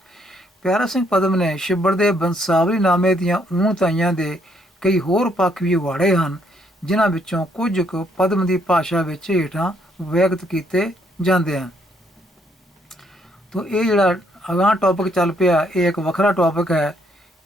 ਪਿਆਰਾ ਸਿੰਘ ਪਦਮ ਨੇ ਸ਼ਿਬੜ ਦੇ ਬੰਸਾਵਲੀ ਨਾਮੇ ਦੀਆਂ ਊਣਤਾਈਆਂ ਦੇ ਕਈ ਹੋਰ ਪੱਖ ਵੀ ਵਾੜੇ ਹਨ, ਜਿਨ੍ਹਾਂ ਵਿੱਚੋਂ ਕੁਝ ਕੁ ਪਦਮ ਦੀ ਭਾਸ਼ਾ ਵਿੱਚ ਹੇਠਾਂ ਵਿਅਕਤ ਕੀਤੇ ਜਾਂਦੇ ਹਨ। ਤੋ ਇਹ ਜਿਹੜਾ ਅਗਾਂਹ ਟੌਪਿਕ ਚੱਲ ਪਿਆ, ਇਹ ਇੱਕ ਵੱਖਰਾ ਟੌਪਿਕ ਹੈ।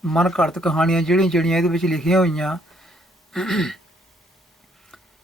ਮਨ ਘੜਤ ਕਹਾਣੀਆਂ ਜਿਹੜੀਆਂ ਜਿਹੜੀਆਂ ਇਹਦੇ ਵਿੱਚ ਲਿਖੀਆਂ ਹੋਈਆਂ।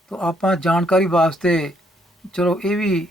ਤਾਂ ਆਪਾਂ ਜਾਣਕਾਰੀ ਵਾਸਤੇ ਚਲੋ ਇਹ ਵੀ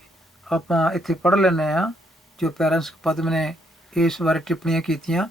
ਆਪਾਂ ਇੱਥੇ ਪੜ੍ਹ ਲੈਂਦੇ ਆ ਜੋ ਪੈਰੈਂਟਸ ਪਦਮ ਨੇ ਇਸ ਬਾਰੇ ਟਿੱਪਣੀਆਂ ਕੀਤੀਆਂ।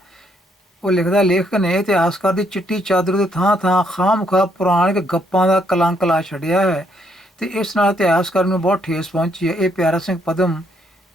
ਉਹ ਲਿਖਦਾ, ਲੇਖਕ ਨੇ ਇਤਿਹਾਸਕਾਰ ਦੀ ਚਿੱਟੀ ਚਾਦਰ ਦੇ ਥਾਂ ਥਾਂ ਖਾਮਖਾ ਪੁਰਾਣਿਕ ਗੱਪਾਂ ਦਾ ਕਲੰਕ ਲਾ ਛੱਡਿਆ ਹੈ ਤੇ ਇਸ ਨਾਲ ਇਤਿਹਾਸਕਾਰ ਨੂੰ ਬਹੁਤ ਠੇਸ ਪਹੁੰਚੀ ਹੈ। ਇਹ ਪਿਆਰਾ ਸਿੰਘ ਪਦਮ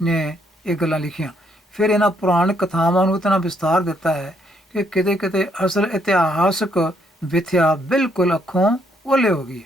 ਨੇ ਇਹ ਗੱਲਾਂ ਲਿਖੀਆਂ। ਫਿਰ ਇਹਨਾਂ ਪੁਰਾਣਿਕ ਕਥਾਵਾਂ ਨੂੰ ਇਤਨਾ ਵਿਸਤਾਰ ਦਿੱਤਾ ਹੈ ਕਿ ਕਿਤੇ ਕਿਤੇ ਅਸਲ ਇਤਿਹਾਸਕ ਵਿਥਿਆ ਬਿਲਕੁਲ ਅੱਖੋਂ ਓਲੇ ਹੋ ਗਈ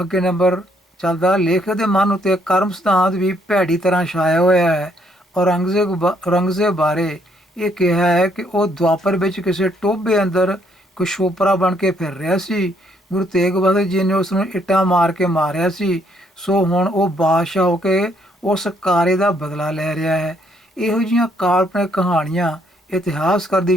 ਅੱਗੇ ਨੰਬਰ ਚੱਲਦਾ, ਲੇਖਕ ਦੇ ਮਨ ਉਤੇ ਕਰਮ ਸਿਧਾਂਤ ਵੀ ਭੈੜੀ ਤਰ੍ਹਾਂ ਛਾਇਆ ਹੋਇਆ ਹੈ। ਔਰੰਗਜ਼ੇਬ ਬ- ਔਰੰਗਜ਼ੇਬ ਬਾਰੇ ਇਹ ਕਿਹਾ ਹੈ ਕਿ ਉਹ ਦੁਆਪਰ ਵਿੱਚ ਕਿਸੇ ਟੋਭੇ ਅੰਦਰ ਕੁਸ਼ੋਪਰਾ ਬਣ ਕੇ ਫਿਰ ਰਿਹਾ ਸੀ। ਗੁਰੂ ਤੇਗ ਬਹਾਦਰ ਜੀ ਨੇ ਉਸ ਨੂੰ ਇੱਟਾਂ ਮਾਰ ਕੇ ਮਾਰਿਆ ਸੀ। ਸੋ ਹੁਣ ਉਹ ਬਾਦਸ਼ਾਹ ਹੋ ਕੇ ਉਸ ਕਾਰੇ ਦਾ ਬਦਲਾ ਲੈ ਰਿਹਾ ਹੈ। ਇਹੋ ਜਿਹੀਆਂ ਕਾਲਪਨਿਕ ਕਹਾਣੀਆਂ ਇਤਿਹਾਸਕਾਰ ਦੀ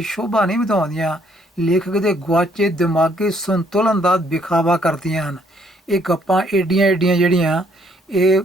ਸ਼ੋਭਾ ਨਹੀਂ ਵਧਾਉਂਦੀਆਂ। ਲੇਖਕ ਦੇ ਗੁਆਚੇ ਦਿਮਾਗੀ ਸੰਤੁਲਨ ਦਾ ਵਿਖਾਵਾ ਕਰਦੀਆਂ ਹਨ। ਇਹ ਗੱਪਾਂ ਏਡੀਆਂ ਏਡੀਆਂ ਜਿਹੜੀਆਂ ਇਹ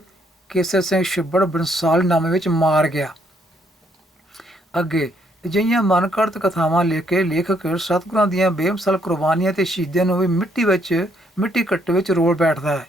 ਕੇਸਰ ਸਿੰਘ ਛਿੱਬੜ ਬੰਸਾਲ ਨਾਮੇ ਵਿੱਚ ਮਾਰ ਗਿਆ। ਅੱਗੇ, ਅਜਿਹੀਆਂ ਮਨਕੜਤ ਕਥਾਵਾਂ ਲਿਖ ਕੇ ਲੇਖਕ ਸਤਿਗੁਰਾਂ ਦੀਆਂ ਬੇਮਿਸਾਲ ਕੁਰਬਾਨੀਆਂ ਤੇ ਸ਼ਹੀਦਾਂ ਨੂੰ ਵੀ ਮਿੱਟੀ ਵਿੱਚ, ਮਿੱਟੀ ਕੱਟ ਵਿੱਚ ਰੋਲ ਬੈਠਦਾ ਹੈ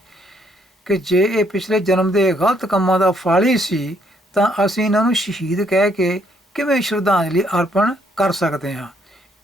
ਕਿ ਜੇ ਇਹ ਪਿਛਲੇ ਜਨਮ ਦੇ ਗਲਤ ਕੰਮਾਂ ਦਾ ਫਲ ਹੀ ਸੀ, ਤਾਂ ਅਸੀਂ ਇਹਨਾਂ ਨੂੰ ਸ਼ਹੀਦ ਕਹਿ ਕੇ ਕਿਵੇਂ ਸ਼ਰਧਾਂਜਲੀ ਅਰਪਣ ਕਰ ਸਕਦੇ ਹਾਂ?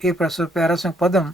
ਇਹ ਪ੍ਰੋਫੈਸਰ ਪਿਆਰਾ ਸਿੰਘ ਪਦਮ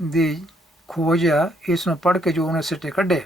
ਦੀ ਖੋਜ ਆ ਇਸ ਨੂੰ ਪੜ੍ਹ ਕੇ ਜੋ ਉਹਨੇ ਸਿੱਟੇ ਕੱਢੇ।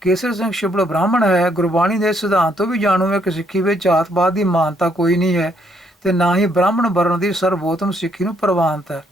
ਕੇਸਰ ਸਿੰਘ ਸ਼ਿਬੜ ਬ੍ਰਾਹਮਣ ਹੈ, ਗੁਰਬਾਣੀ ਦੇ ਸਿਧਾਂਤ ਤੋਂ ਵੀ ਜਾਣੂ ਹੈ ਕਿ ਸਿੱਖੀ ਵਿੱਚ ਜਾਤ ਪਾਤ ਦੀ ਮਾਨਤਾ ਕੋਈ ਨਹੀਂ ਹੈ ਤੇ ਨਾ ਹੀ ਬ੍ਰਾਹਮਣ ਵਰਣ ਦੀ ਸਰਵੋਤਮ ਸਿੱਖੀ ਨੂੰ ਪ੍ਰਵਾਨਤ ਹੈ।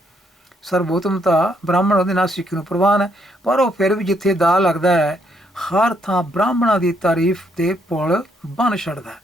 ਸਰਵੋਤਮਤਾ ਬ੍ਰਾਹਮਣ ਦੇ ਨਾਲ ਸਿੱਖੀ ਨੂੰ ਪ੍ਰਵਾਨ ਹੈ, ਪਰ ਉਹ ਫਿਰ ਵੀ ਜਿੱਥੇ ਦਾ ਲੱਗਦਾ ਹੈ, ਹਰ ਥਾਂ ਬ੍ਰਾਹਮਣਾਂ ਦੀ ਤਾਰੀਫ ਤੇ ਪੁਲ ਬਣ ਛੱਡਦਾ ਹੈ।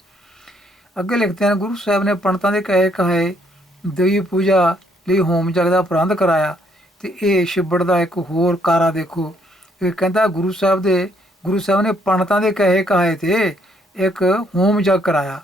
ਅੱਗੇ ਲਿਖਦੇ ਹਨ, ਗੁਰੂ ਸਾਹਿਬ ਨੇ ਪੰਡਤਾਂ ਦੇ ਕਹੇ ਕਹੇ ਦੇਵੀ ਪੂਜਾ ਲਈ ਹੋਮ ਜਗ ਦਾ ਪ੍ਰਬੰਧ ਕਰਾਇਆ। ਤੇ ਇਹ ਛਿੱਬੜ ਦਾ ਇੱਕ ਹੋਰ ਕਾਰਾ ਦੇਖੋ। ਇਹ ਕਹਿੰਦਾ ਗੁਰੂ ਸਾਹਿਬ ਦੇ, ਗੁਰੂ ਸਾਹਿਬ ਨੇ ਪੰਡਤਾਂ ਦੇ ਕਹੇ ਕਹੇ ਤੇ ਇੱਕ ਹੋਮ ਜਗ ਕਰਾਇਆ।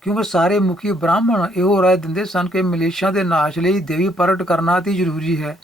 ਕਿਉਂਕਿ ਸਾਰੇ ਮੁਖੀ ਬ੍ਰਾਹਮਣ ਇਹੋ ਰਾਏ ਦਿੰਦੇ ਸਨ ਕਿ ਮਲੇਸ਼ਾਂ ਦੇ ਨਾਸ਼ ਲਈ ਦੇਵੀ ਪ੍ਰਗਟ ਕਰਨਾ ਅਤੀ ਜ਼ਰੂਰੀ ਹੈ।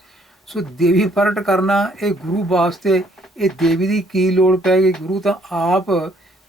ਸੋ ਦੇਵੀ ਪ੍ਰਗਟ ਕਰਨਾ, ਇਹ ਗੁਰੂ ਵਾਸਤੇ, ਇਹ ਦੇਵੀ ਦੀ ਕੀ ਲੋੜ ਪੈ ਗਈ? ਗੁਰੂ ਤਾਂ ਆਪ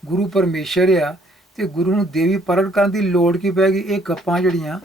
ਗੁਰੂ ਪਰਮੇਸ਼ਰ ਆ ਤੇ ਗੁਰੂ ਨੂੰ ਦੇਵੀ ਪ੍ਰਗਟ ਕਰਨ ਦੀ ਲੋੜ ਕੀ ਪੈ ਗਈ? ਇਹ ਗੱਪਾਂ ਜਿਹੜੀਆਂ,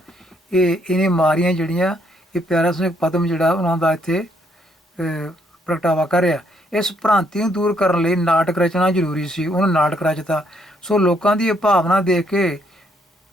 ਇਹ ਇਹਨੇ ਮਾਰੀਆਂ ਜਿਹੜੀਆਂ ਇਹ ਪਿਆਰਾ ਸਿੰਘ ਪਦਮ ਜਿਹੜਾ ਉਹਨਾਂ ਦਾ ਇੱਥੇ ਪ੍ਰਗਟਾਵਾ ਕਰ ਰਿਹਾ। ਇਸ ਭ੍ਰਾਂਤੀ ਨੂੰ ਦੂਰ ਕਰਨ ਲਈ ਨਾਟਕ ਰਚਨਾ ਜ਼ਰੂਰੀ ਸੀ। ਉਹਨੇ ਨਾਟਕ ਰਚਤਾ। ਸੋ ਲੋਕਾਂ ਦੀ ਇਹ ਭਾਵਨਾ ਦੇਖ ਕੇ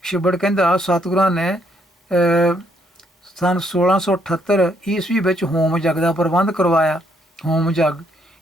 ਸ਼ਿਬੜ ਕਹਿੰਦਾ ਸਤਿਗੁਰਾਂ ਨੇ ਅਹ, ਸਨ 1678 ਈਸਵੀ ਵਿੱਚ ਹੋਮ ਜਗ ਦਾ ਪ੍ਰਬੰਧ ਕਰਵਾਇਆ। ਹੋਮ ਜਗ।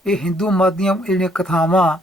ਇਹ ਹਿੰਦੂ ਮਤ ਦੀਆਂ ਜਿਹੜੀਆਂ ਕਥਾਵਾਂ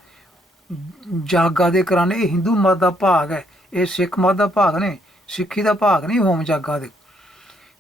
ਜਾਗਾ ਦੇ ਕਰਾਨੇ ਇਹ ਹਿੰਦੂ ਮਤ ਦਾ ਭਾਗ ਹੈ। ਇਹ ਸਿੱਖ ਮਤ ਦਾ ਭਾਗ ਨੇ ਸਿੱਖੀ ਦਾ ਭਾਗ ਨਹੀਂ ਹੋਮ ਜਾਗਾ ਦੇ।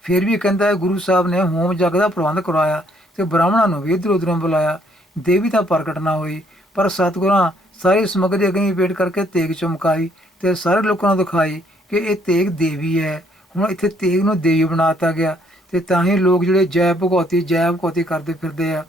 ਫਿਰ ਵੀ ਕਹਿੰਦਾ ਹੈ, ਗੁਰੂ ਸਾਹਿਬ ਨੇ ਹੋਮ ਜਗ ਦਾ ਪ੍ਰਬੰਧ ਕਰਵਾਇਆ ਤੇ ਬ੍ਰਾਹਮਣਾਂ ਨੂੰ ਵੀ ਇਧਰ ਉਧਰੋਂ ਬੁਲਾਇਆ। ਦੇਵੀ ਤਾਂ ਪ੍ਰਗਟ ਨਾ ਹੋਈ, ਪਰ ਸਤਿਗੁਰਾਂ ਸਾਰੇ ਸਮਗ ਦੇ ਅਗਨੀ ਪੇਟ ਕਰਕੇ ਤੇਗ ਚਮਕਾਈ ਤੇ ਸਾਰੇ ਲੋਕਾਂ ਨੂੰ ਦਿਖਾਈ ਕਿ ਇਹ ਤੇਗ ਦੇਵੀ ਹੈ। ਹੁਣ ਇੱਥੇ ਤੇਗ ਨੂੰ ਦੇਵੀ ਬਣਾਤਾ ਗਿਆ ਤੇ ਤਾਂ ਹੀ ਲੋਕ ਜਿਹੜੇ ਜੈ ਭਗਵਤੀ ਜੈ ਭਗਵਤੀ ਕਰਦੇ ਫਿਰਦੇ ਆ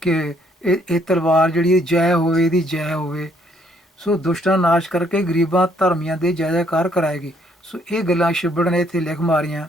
ਕਿ ਇਹ ਇਹ ਤਲਵਾਰ ਜਿਹੜੀ ਜੈ ਹੋਵੇ, ਇਹਦੀ ਜੈ ਹੋਵੇ। ਸੋ ਦੁਸ਼ਟਾਂ ਨਾਸ਼ ਕਰਕੇ ਗਰੀਬਾਂ ਧਰਮੀਆਂ ਦੇ ਜੈ ਜੈਕਾਰ ਕਰਾਏਗੀ ਸੋ ਇਹ ਗੱਲਾਂ ਛਿਬੜ ਨੇ ਇੱਥੇ ਲਿਖ ਮਾਰੀਆਂ।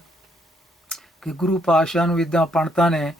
ਕਿ ਗੁਰੂ ਪਾਤਸ਼ਾਹ ਨੂੰ ਇਦਾਂ ਪੰਡਤਾਂ ਨੇ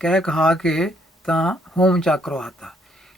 ਕਹਿ ਕਹਾ ਕੇ ਤਾਂ ਹੋਮ ਚੱਕ ਕਰਵਾਤਾ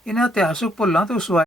ਇਹਨਾਂ ਇਤਿਹਾਸਕ ਭੁੱਲਾਂ ਤੋਂ ਸਵਾ